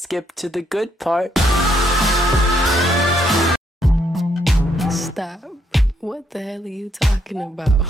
skip to the good part? Stop. What the hell are you talking about?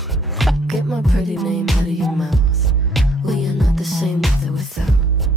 Get my pretty name out of your mouth. We are not the same with or without.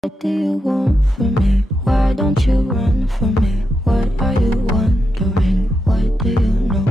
What do you want from me? Why don't you run from me? What are you wondering? What do you know?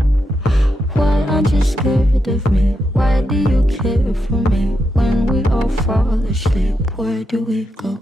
Why aren't you scared of me? Why do you care for me? When we all fall asleep, where do we go?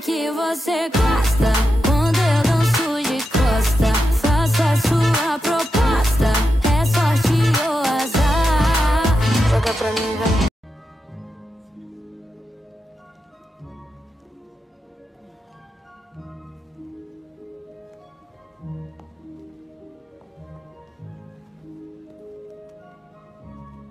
Que você gosta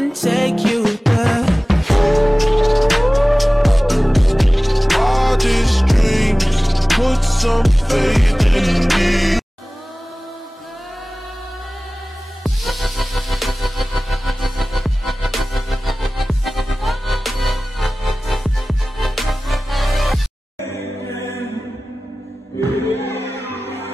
can take you there. Wildest dreams, put some faith in me.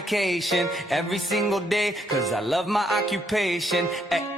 Vacation every single day, cause I love my occupation. Hey,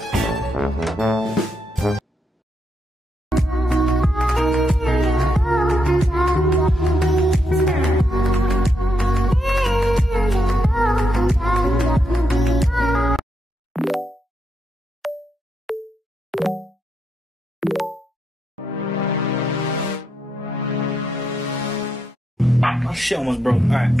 My shit almost broke. Alright.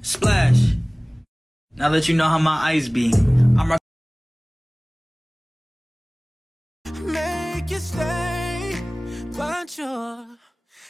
Splash. Now that you know how my eyes be, I'm rush- Make you stay, but you're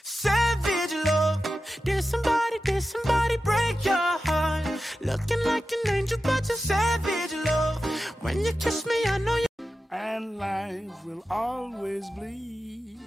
savage love. Did somebody, did somebody break your heart? Looking like an angel, but you're savage love. When you kiss me, I know you. and life will always bleed.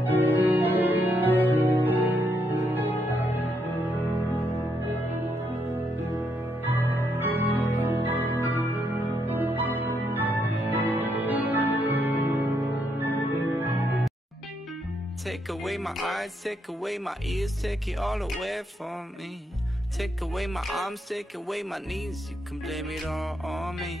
Take away my eyes, take away my ears, take it all away from me. Take away my arms, take away my knees, you can blame it all on me.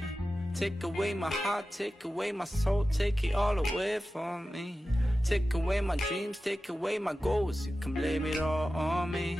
Take away my heart, take away my soul, take it all away from me. Take away my dreams, take away my goals, you can blame it all on me.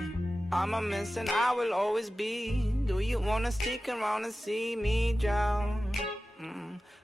I'm a mess and I will always be. Do you wanna stick around and see me drown?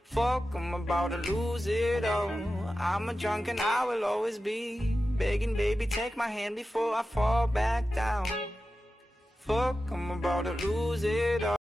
Fuck, I'm about to lose it all. I'm a drunk and I will always be. Begging, baby, take my hand before I fall back down. Fuck, I'm about to lose it all.